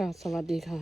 ค่ะ สวัสดีค่ะ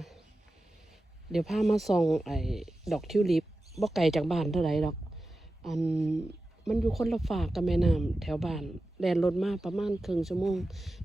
เดี๋ยวพามาส่องไอ้ดอกทิวลิปบ่ไกลจากบ้านเท่าไหร่ดอก อันมันอยู่คนละฝากกับแม่น้ำแถวบ้านแลนรถมาประมาณครึ่งชั่วโมง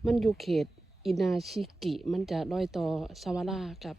มันอยู่เขตอินาชิกิ มันจะร้อยต่อซาวารากับ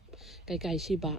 ไกลๆชิบะ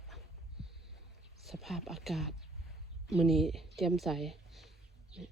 สภาพอากาศมื้อนี้แจ่มใส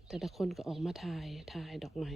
แต่ละคนก็ออกมาถ่ายถ่ายดอกไม้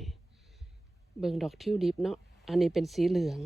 เบิ่งดอกทิวลิปเนาะอันนี้เป็นสีเหลือง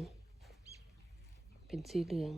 เป็นสีเหลือง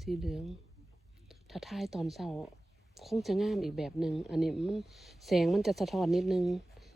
สีเหลือง ถ้าถ่ายตอนเช้าคงจะงามอีกแบบหนึ่งอันนี้มันแสงมันจะสะท้อนนิดนึง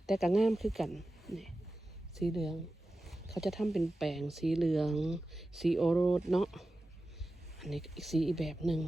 แต่ก็งามคือกันนี่สีเหลือง เขาจะทำเป็นแปลงสีเหลือง สีโอโรสเนาะ อันนี้อีกสีอีกแบบหนึ่ง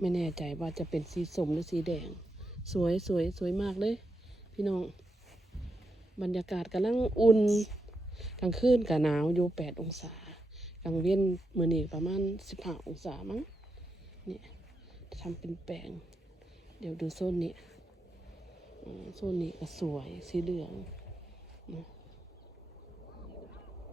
ไม่แน่ใจว่าจะเป็นสีส้มหรือสีแดง สวยสวยสวยมากเลย พี่น้อง บรรยากาศกำลังอุ่นกลางคืนกับหนาวอยู่แปดองศา กลางเวียนมือนี่ประมาณสิบห้าองศามั้งเนี่ยทำเป็นแปลง เดี๋ยวดูโซนนี้อ่โซนนี้ก็สวยสีเหลืองนะ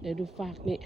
เดี๋ยวดูฝากนี่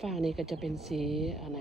ฝากนี่ก็จะเป็นสีอะไร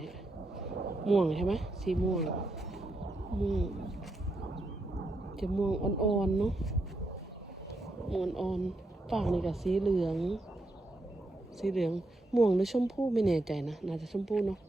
ม่วงใช่ไหมสีม่วงม่วงจะม่วงอ่อนๆเนาะม่วงอ่อนฝากนี่กับสีเหลือง สีเหลืองม่วงหรือชมพูไม่แน่ใจนะน่าจะชมพูเนาะ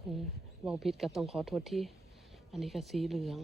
เออเวาผิดก็ต้องขอโทษที่ อันนี้ก็สีเหลือง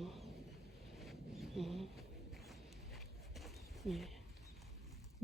อ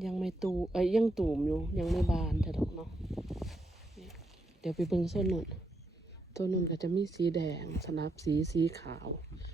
ยังไม่ตูเอ้ยยังตูมอยู่ยังไม่บานแต่ดอกเนาะนี่เดี๋ยวไปเบิ่งส้นนุ่นต้นนุ่นก็จะมีสีแดงสลับสีสีขาว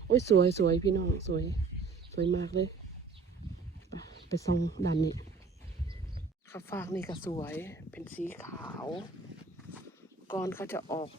โอ้ยสวยสวยพี่น้องสวย สวยมากเลย ไปส่องด้านนี้ ข้าฟากนี่ก็สวยเป็นสีขาวก่อนเขาจะออก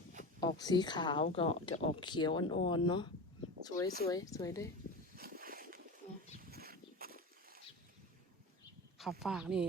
ออกสีขาวก็จะออกเขียวอ่อนๆเนาะสวยสวยสวยเลยข้าฟากนี่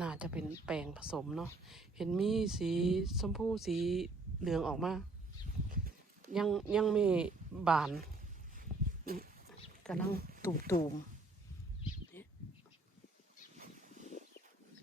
น่าจะเป็นแปลงผสมเนาะเห็นมีสีชมพูสีเหลืองออกมา ยังยังไม่บานนี่กำลังตุ่มๆ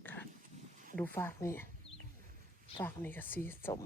ค่ะ ดูฝากนี่ฝากนี่ก็สีสม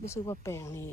รู้สึกว่าแปลงนี่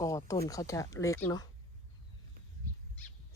กอต้นเขาจะเล็กเนาะ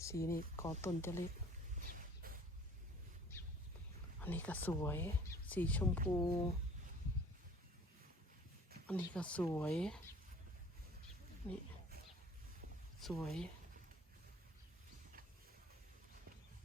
สีนี่กอต้นจะเล็ก อันนี้ก็สวย สีชมพู อันนี้ก็สวยนี่สวย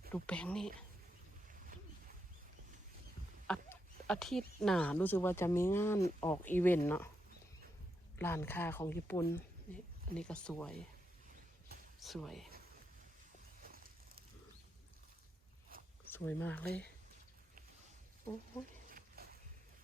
ดูแปลงนี่ อาทิตย์หน้ารู้สึกว่าจะมีงานออกอีเวนต์เนาะร้านค้าของญี่ปุ่นนี่อันนี้ก็สวย สวย สวยมากเลยโอ้ย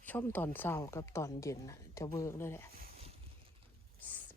ชอบตอนเช้ากับตอนเย็นนะจะเวิร์กเลยแหละ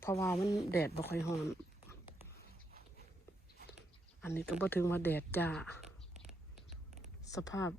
เพราะว่ามันแดดบ่ค่อยร้อนอันนี้ก็บ่ถึงว่าแดดจ้า สภาพ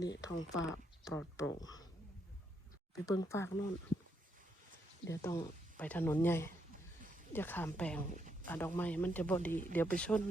นี่ท้องฟ้า ปลอดโปร่ง ไปเบิ่งฟากโน่น เดี๋ยวต้องไปถนนใหญ่จะขามแปลงอะดอกไม้มันจะบ่ดี เดี๋ยวไปชน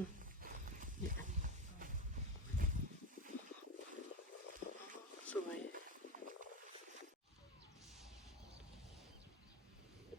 นี่สวย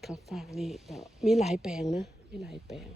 ข้าวฟากนี่ก็มีหลายแปลงนะ มีหลายแปลง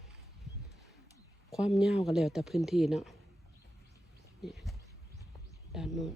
ความยาวก็แล้วแต่พื้นที่เนาะนี่ด้านโน้น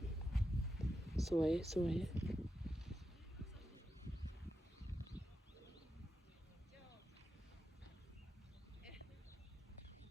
สวยสวย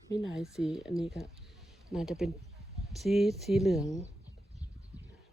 มีหลายสีอันนี้ก็น่าจะเป็นสีสีเหลือง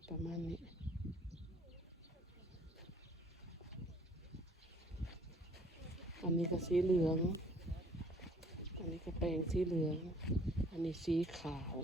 ประมาณนี้อันนี้ก็สีเหลือง อันนี้ก็แปลงสีเหลือง อันนี้สีขาว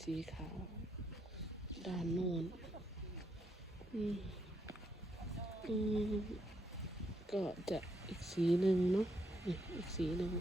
สีขาว ด้านโน้นอืมอืมก็จะอีกสีหนึ่งเนาะอีกสีหนึ่ง